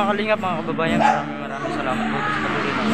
Mga kalingap, mga kababayan, maraming maraming salamat po sa patuloy na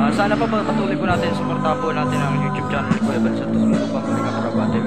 Ah, sana pa patuloy po natin, suportahan po natin ang YouTube channel ko, Evan Santos Lugo, Pangkalingap Rabate.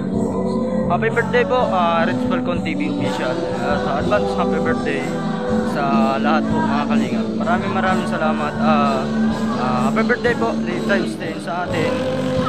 Happy birthday po, uh, Reds Falcon TV official. Ah, sa advance, happy birthday sa lahat po mga kalingap. Maraming maraming salamat. Ah, ah, happy birthday po, late times din sa atin.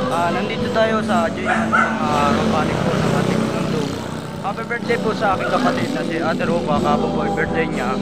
Ah, nandito tayo sa J1 uh, Rompanic po ng ating mundo. Happy birthday po sa aking kapatid na si Ate Roca, kapag birthday niya.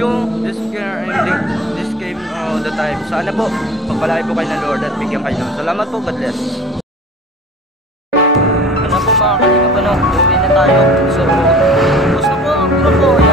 Yung this, uh, this came all the time. Sana po, pagpalaki po kayo ng Lord at bigyan kayo. Salamat po, God bless. Ano po mga kalingap, ano, uwi na tayo. So, gusto po, ang gusto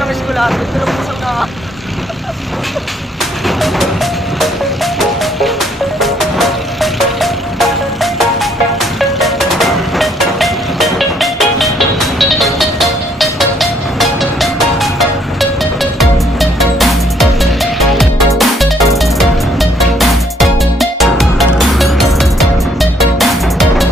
Ganda po ng eskulahan. Ito lang sa na.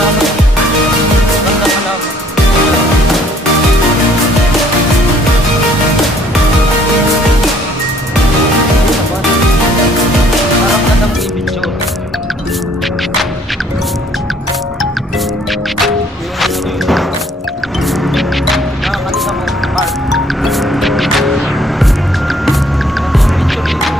Ano,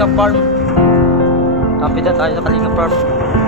Kalinga Farm. Kapit na tayo sa Kalinga Farm.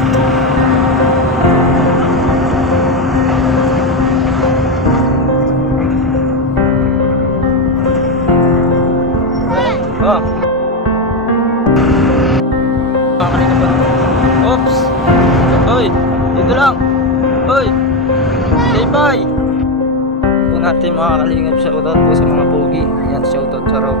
Natin mga kalingap shoutout po sa mga pogi. Yan shoutout sa Rob.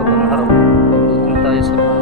Magandang araw. Dito na tayo sa mga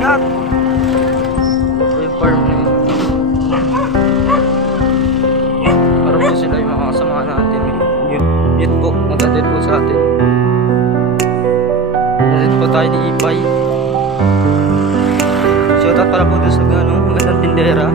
Ingat! Ito yung farm na yun. Para po sila yung mga kasama natin. Yun, yun po, magandit po sa atin. Magandit po tayo ni Ipay. Shoutout para po doon sa ano, magandang tindera.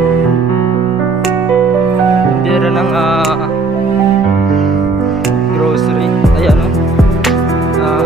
Tindera ng ah, grocery. Ay ano? Ah,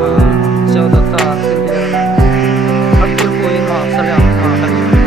shoutout sa tindera po yun mga salang mga kanina.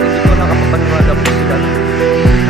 Hindi ko nakapapaniwala po sila.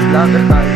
Vlogger tayo.